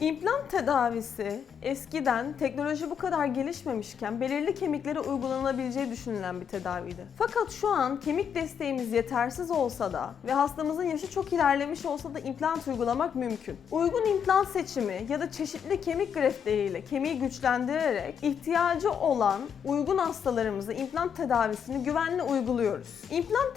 İmplant tedavisi eskiden teknoloji bu kadar gelişmemişken belirli kemiklere uygulanabileceği düşünülen bir tedaviydi. Fakat şu an kemik desteğimiz yetersiz olsa da ve hastamızın yaşı çok ilerlemiş olsa da implant uygulamak mümkün. Uygun implant seçimi ya da çeşitli kemik greftleriyle kemiği güçlendirerek ihtiyacı olan uygun hastalarımıza implant tedavisini güvenle uyguluyoruz. İmplant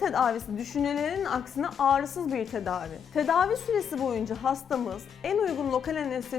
tedavisi düşünülenin aksine ağrısız bir tedavi. Tedavi süresi boyunca hastamız en uygun lokal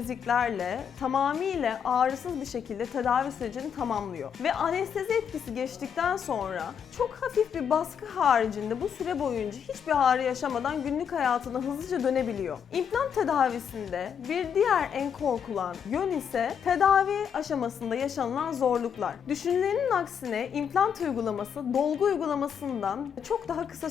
anesteziklerle tamamıyla ağrısız bir şekilde tedavi sürecini tamamlıyor. Ve anestezi etkisi geçtikten sonra çok hafif bir baskı haricinde bu süre boyunca hiçbir ağrı yaşamadan günlük hayatına hızlıca dönebiliyor. İmplant tedavisinde bir diğer en korkulan yön ise tedavi aşamasında yaşanılan zorluklar. Düşünülenin aksine implant uygulaması dolgu uygulamasından çok daha kısa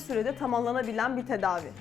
sürede tamamlanabilen bir tedavi.